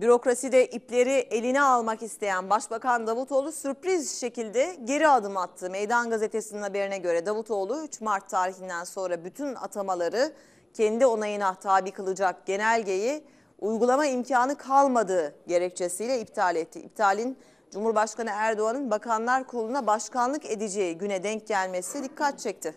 Bürokraside ipleri eline almak isteyen Başbakan Davutoğlu sürpriz şekilde geri adım attı. Meydan Gazetesi'nin haberine göre Davutoğlu 3 Mart tarihinden sonra bütün atamaları kendi onayına tabi kılacak genelgeyi uygulama imkanı kalmadığı gerekçesiyle iptal etti. İptalin Cumhurbaşkanı Erdoğan'ın Bakanlar Kurulu'na başkanlık edeceği güne denk gelmesi dikkat çekti.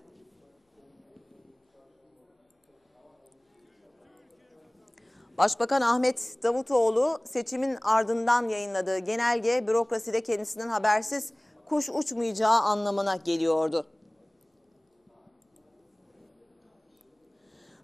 Başbakan Ahmet Davutoğlu seçimin ardından yayınladığı genelge bürokraside kendisinden habersiz kuş uçmayacağı anlamına geliyordu.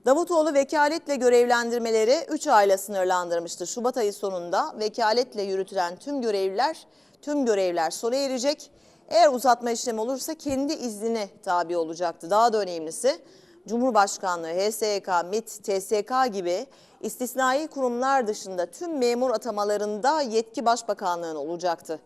Davutoğlu vekaletle görevlendirmeleri 3 ayla sınırlandırmıştı. Şubat ayı sonunda vekaletle yürütülen tüm görevliler, tüm görevler sona erecek. Eğer uzatma işlemi olursa kendi iznine tabi olacaktı. Daha da önemlisi Cumhurbaşkanlığı, HSYK, MİT, TSK gibi istisnai kurumlar dışında tüm memur atamalarında yetki başbakanlığın olacaktı.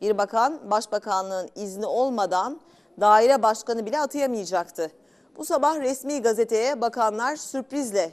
Bir bakan başbakanlığın izni olmadan daire başkanı bile atayamayacaktı. Bu sabah resmi gazeteye bakanlar sürprizle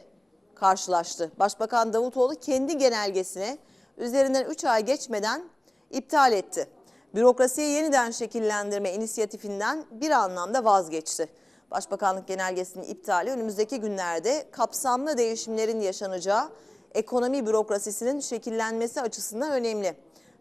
karşılaştı. Başbakan Davutoğlu kendi genelgesini üzerinden 3 ay geçmeden iptal etti. Bürokrasiyi yeniden şekillendirme inisiyatifinden bir anlamda vazgeçti. Başbakanlık genelgesinin iptali önümüzdeki günlerde kapsamlı değişimlerin yaşanacağı ekonomi bürokrasisinin şekillenmesi açısından önemli.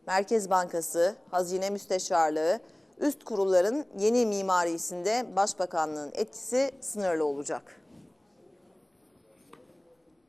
Merkez Bankası, Hazine Müsteşarlığı, üst kurulların yeni mimarisinde Başbakanlığın etkisi sınırlı olacak.